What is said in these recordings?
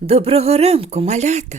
Доброго ранку, малята.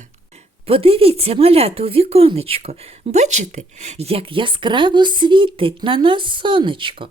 Подивіться, малята, у віконечко. Бачите, як яскраво світить на нас сонечко.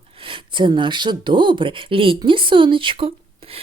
Це наше добре літнє сонечко.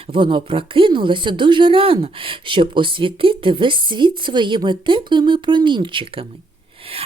Воно прокинулося дуже рано, щоб освітити весь світ своїми теплими промінчиками.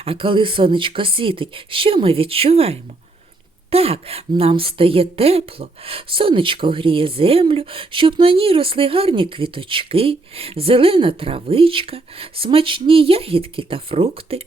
А коли сонечко світить, що ми відчуваємо? Так, нам стає тепло, сонечко гріє землю, щоб на ній росли гарні квіточки, зелена травичка, смачні ягідки та фрукти.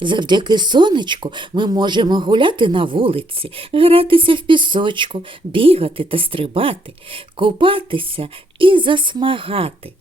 Завдяки сонечку ми можемо гуляти на вулиці, гратися в пісочку, бігати та стрибати, купатися і засмагати.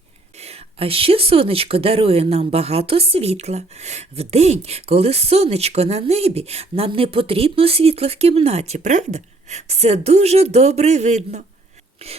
А ще сонечко дарує нам багато світла. Вдень, коли сонечко на небі, нам не потрібно світло в кімнаті, правда? Все дуже добре видно.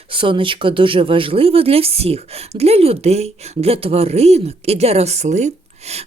Сонечко дуже важливо для всіх, для людей, для тваринок і для рослин.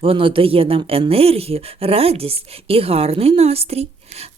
Воно дає нам енергію, радість і гарний настрій.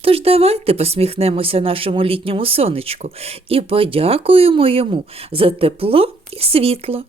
Тож давайте посміхнемося нашому літньому сонечку і подякуємо йому за тепло і світло.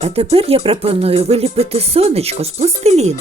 А тепер я пропоную виліпити сонечко з пластиліну.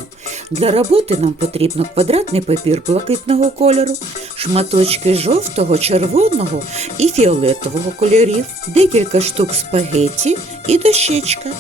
Для роботи нам потрібно квадратний папір блакитного кольору, шматочки жовтого, червоного і фіолетового кольорів, декілька штук спагеті і дощечка.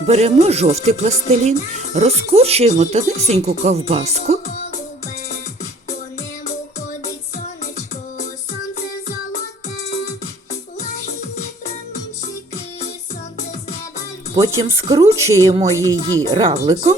Беремо жовтий пластилін, розкочуємо тонесеньку ковбаску, потім скручуємо її равликом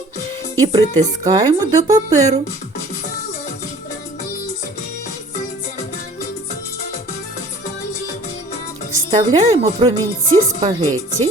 і притискаємо до паперу. Вставляємо промінці спагетті,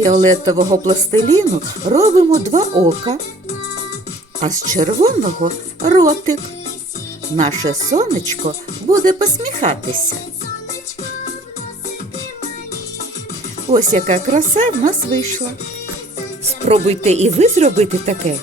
фіолетового пластиліну робимо два ока, а з червоного ротик. Наше сонечко буде посміхатися. Ось яка краса в нас вийшла. Спробуйте і ви зробити таке.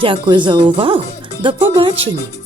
Дякую за увагу. До побачення!